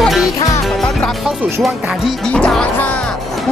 สวัสดีค่ะขอต้อนรับเข้าสู่ช่วงการที่ดีดาค่ะ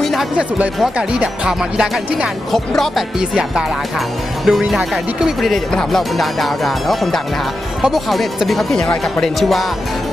วินาพิเศษสุดเลยเพราะว่าการที่แบบพามาดีดากันที่งานครบรอบ 8 ปีสยามดาราค่ะโดยวินาการที่ก็มีประเด็นเด็ดมาถามเราบรรดาดาราแล้วก็คนดังนะคะเพราะพวกเขาเนี่ยจะมีความคิดเห็นอย่างไรกับประเด็นชื่อว่า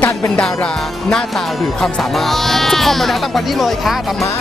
การเป็นดาราหน้าตาหรือความสามารถทุกคนมานะตามกันที่เลยค่ะตามมา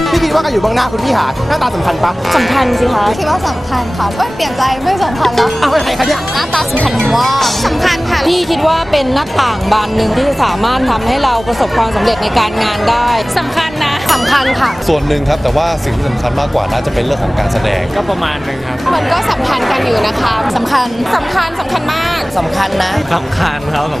พี่คิดว่าการอยู่เบื้องหน้าคุณพี่หาหน้าตาสำคัญปะสำคัญสิคะคิดว่าสำคัญค่ะเอ้ยเปลี่ยนใจไม่สำคัญแล้วอ้าวเป็นใครคะเนี่ยหน้าตาสำคัญมากสำคัญค่ะพี่คิดว่าเป็นหน้าต่างบานหนึ่งที่จะสามารถทำให้เราประสบความสำเร็จในการงานได้สำคัญนะสำคัญค่ะ ส่วนหนึ่งครับแต่ว่าสิ่งที่สำคัญมากกว่าน่าจะเป็นเรื่องของการแสดง ก็ประมาณหนึ่งครับมันก็สัมพันธ์กันอยู่นะคะสำคัญสำคัญสำคัญมาก สำคัญนะ สำคัญครับผม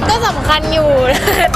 ก็สำคัญอยู่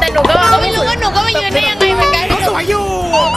แต่หนูก็ไม่รู้ว่าหนูก็มายืนได้ยังไงเหมือนกันสวยอยู่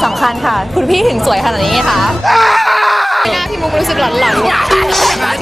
สำคัญค่ะ คุณพี่ถึงสวยขนาดนี้ค่ะไม่น่าพี่มุกรู้สึกหลอนๆ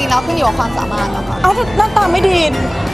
จริงๆแล้วขึ้นอยู่กับความสามารถนะคะ เอาถ้าหน้าตาไม่ดี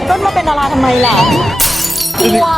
ก็มาเป็นดาราทำไมล่ะ ว้า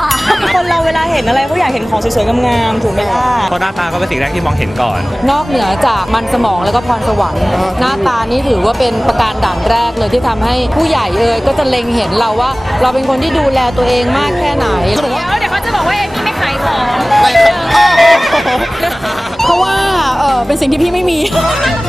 คนเราเวลาเห็นอะไรก็อยากเห็นของสวยๆงามๆถูกไหมล่ะเพราะหน้าตาก็เป็นสิ่งแรกที่มองเห็นก่อน นอกเหนือจากมันสมองแล้วก็พรสวรรค์ หน้าตานี่ถือว่าเป็นประการด่านแรกเลยที่ทำให้ผู้ใหญ่เอ่ยก็จะเล็งเห็นเราว่า เราเป็นคนที่ดูแลตัวเองมากแค่ไหนเดี๋ยวเขาจะบอกว่าเอมี่ไม่ขายของ เพราะว่าเออเป็นสิ่งที่พี่ไม่มี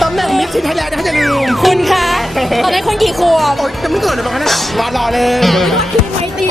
ตำแหน่งมิสซินไทยแลนด์นะคะอย่าลืมคุณคะตอนนั้นคนกี่ขวบโอ๊ยจะไม่เกิดเลยมั้งนะรอรอเลย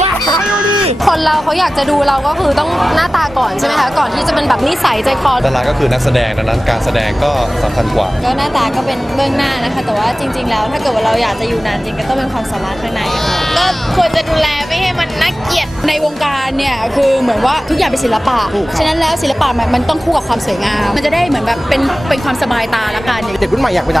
ว้าวดิคนเราเขาอยากจะดูเราก็คือต้องหน้าตาก่อนใช่ไหมคะก่อนที่จะเป็นแบบนิสัยใจคอดาราก็คือนักแสดงดังนั้นการแสดงก็สำคัญกว่า ก็หน้าตาก็เป็นเบื้องหน้านะคะ แต่ว่าจริง ๆ แล้วถ้าเกิดว่าเราอยากจะอยู่นานจริงก็ต้องเป็นความสามารถข้างในค่ะก็ควรจะดูแลไม่ให้มันน่าเกลียดในวงการเนี่ยคือเหมือนว่าทุกอย่างเป็นศิลปะ ฉะนั้นแล้วศิลปะมันมันต้องคู่กับความสวยงามมันจะได้เหมือนแบบเป็นเป็นความสบายตาละกันอย่างเด็กรุ่นใหม่อยากเป็นด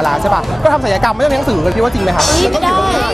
าราใช่ป่ะ ก็ทำศัลยกรรมไม่ต้องเรียนหนังสือกันคิดว่าจริงไหมครับ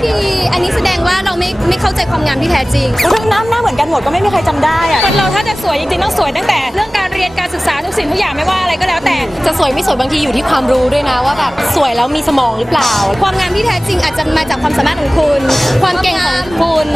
ดี อันนี้แสดงว่าเราไม่ไม่เข้าใจความงามที่แท้จริง ทั้งน้ำหน้าเหมือนกันหมดก็ไม่มีใครจำได้อะคนเราถ้าจะสวยจริงๆต้องสวยตั้งแต่ เรื่องการเรียนการศึกษาทุกสิ่งทุกอย่างไม่ว่าอะไรก็แล้วแต่ จะสวยไม่สวยบางทีอยู่ที่ความรู้ด้วยนะว่าแบบสวยแล้วมีสมองหรือเปล่า ความงามที่แท้จริงอาจจะมาจากความสามารถของคุณ ความเก่งของคุณ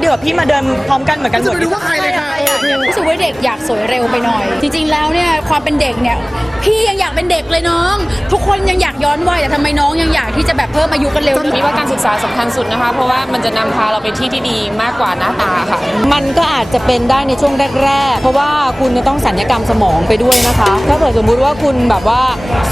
เดียวกับพี่มาเดินพร้อมกันเหมือนกันหมจะดไปดูว่าใครเลยค่ะเออถูก รู้สึกว่าเด็กอยากสวยเร็วไปหน่อย จริง ๆ แล้วเนี่ยความเป็นเด็กเนี่ยพี่ยังอยากเป็นเด็กเลยน้อง ทุกคนยังอยากย้อนวัยแต่ทำไมน้องยังอยากที่จะแบบเพิ่มอายุกันเร็วคิดว่าการศึกษาสำคัญสุดนะคะ เพราะว่ามันจะนำพาเราไปที่ที่ดีมากกว่าหน้าตาค่ะ มันก็อาจจะเป็นได้ในช่วงแรก ๆ เพราะว่าคุณจะต้องสัญญกรรมสมองไปด้วยนะคะ ถ้าเกิดสมมุติว่าคุณแบบว่า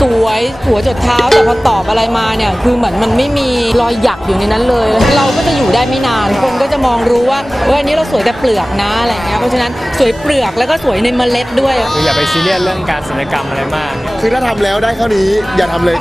สวยหัวจดเท้าแต่พอตอบอะไรมาเนี่ยคือเหมือนมันไม่มีรอยหยักอยู่ในนั้นเลย เราก็จะอยู่ได้ไม่นาน คนก็จะมองรู้ว่าเอออันนี้เราสวยแต่เปลือกนะอะไรเงี้ยเพราะฉะนั้นสวยเปลือกแล้วก็สวยในเมล็ดด้วย คืออย่าไปซีเรียสเรื่องการศัลยกรรมอะไรมากคือถ้าทำแล้วได้เท่านี้อย่าทำเลย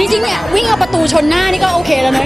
จริงๆเนี่ยวิ่งเอาประตูชนหน้านี่ก็โอเคแล้วนะ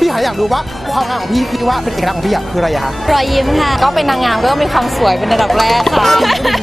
พี่หาอยากดูว่าความงามของพี่พี่ว่าเป็นเอกลักษณ์ของพี่อะคืออะไรอะคะรอยยิ้มค่ะ ก็เป็นนางงามก็ต้องมีความสวยเป็นระดับแรกค่ะ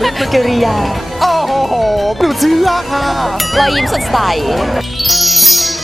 ปฏิกิริยา โอ้โหดูเชื่อค่ะ รอยยิ้มสดใส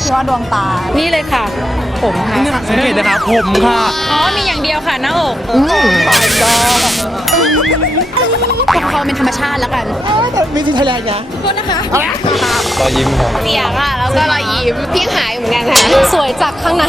พี่ว่าดวงตา นี่เลยค่ะ ผมค่ะนี่ค่ะสังเกตนะครับผมค่ะอ๋อ มีอย่างเดียวค่ะหน้าอกอืมกับเขาเป็นธรรมชาติแล้วกันแต่มิสซินไทยแลนด์ไงโทษนะคะรอยยิ้มครับเสียงอะ แล้วก็รอยยิ้มพี่หายเหมือนกันค่ะ สวยจากข้างใน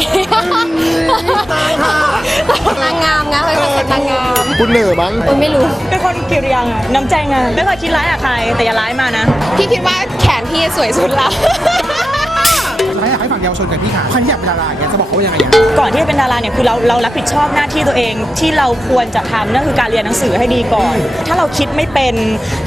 นางงามนะเป็นคอนเซ็ปต์นางงามคุณเหนื่อยมั้งอุ้ยไม่รู้ เป็นคนกิริยาไงน้ำใจไงไม่เคยคิดร้ายกับใคร แต่อย่าร้ายมานะ พี่คิดว่าแขนพี่สวยสุดแล้ว เยาวชนกับพี่ค่ะใครที่อยากเป็นดาราอย่างเงี้ยจะบอกเขาว่ายังไงอะก่อนที่จะเป็นดาราเนี่ยคือเราเรารับผิดชอบหน้าที่ตัวเองที่เราควรจะทำนั่นคือการเรียนหนังสือให้ดีก่อน ถ้าเราคิดไม่เป็น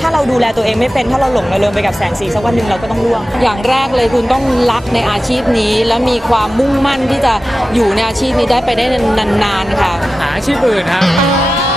ถ้าเราดูแลตัวเองไม่เป็น ถ้าเราหลงระเริงไปกับแสงสีสักวันหนึ่งเราก็ต้องร่วง อย่างแรกเลยคุณต้องรักในอาชีพนี้ แล้วมีความมุ่งมั่นที่จะอยู่ในอาชีพนี้ได้ไปได้นานๆค่ะ หาอาชีพอื่นครับถ้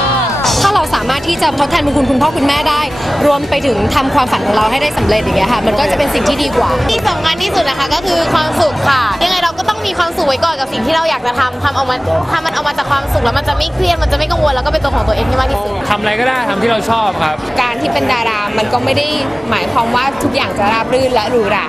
ามารถที่จะทดแทนบุญคุณคุณพ่อคุณแม่ได้ รวมไปถึงทำความฝันของเราให้ได้สำเร็จอย่างเงี้ยค่ะ มันก็จะเป็นสิ่งที่ดีกว่า ที่สำคัญที่สุดนะคะก็คือความสุขค่ะ ยังไงเราก็ต้อง มีความสุขไว้ก่อนกับสิ่งที่เราอยากจะทำทำออกมาทำมันออกมาจากความสุขแล้วมันจะไม่เครียดมันจะไม่กังวลแล้วก็เป็นตัวของตัวเองให้มากที่สุด ทำอะไรก็ได้ทำที่เราชอบครับ การที่เป็นดารา มันก็ไม่ได้หมายความว่าทุกอย่างจะราบรื่นและหรูหรา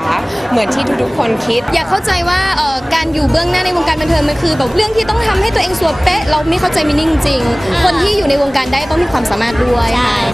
เหมือนที่ทุกๆคนคิด อยากเข้าใจว่าเอ่อการอยู่เบื้องหน้าในวงการบันเทิงมันคือแบบเรื่องที่ต้องทำให้ตัวเองสวยเป๊ะ เราไม่เข้าใจมินิ่งจริง คนที่อยู่ในวงการได้ต้องมีความสามารถด้วย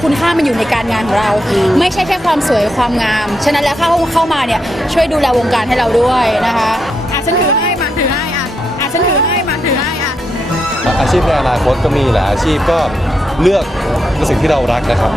คุณค่ามันอยู่ในการงานของเรา ไม่ใช่แค่ความสวยความงาม ฉะนั้นแล้วเข้าเข้ามาเนี่ยช่วยดูแลวงการให้เราด้วยนะคะอะฉันถือให้มาถือให้อะอะ ฉันถือให้มาถือให้อะอาชีพในอนาคตก็มีหลายอาชีพก็เลือกในสิ่งที่เรารักนะครับ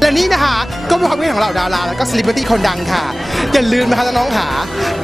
หและนี่นะคะก็เป็นความคิดเห็นของเหล่าดาราแล้วก็เซเลบริตี้คนดังค่ะ อย่าลืมนะคะน้องๆค่ะ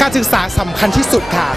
การศึกษาสำคัญที่สุดค่ะ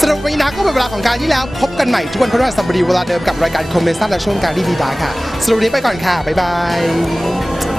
สำหรับวันนี้นะก็เป็นเวลาของการที่แล้ว พบกันใหม่ทุกวันพฤหัสบดีเวลาเดิมกับรายการคอมเมนต์และช่วงการดีดีดาค่ะสำหรับวันนี้ไปก่อนค่ะบ๊ายบาย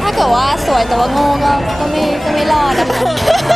ถ้าเกิดว่าสวยแต่ว่าโง่ก็ก็ไม่ก็ไม่รอดนะคะ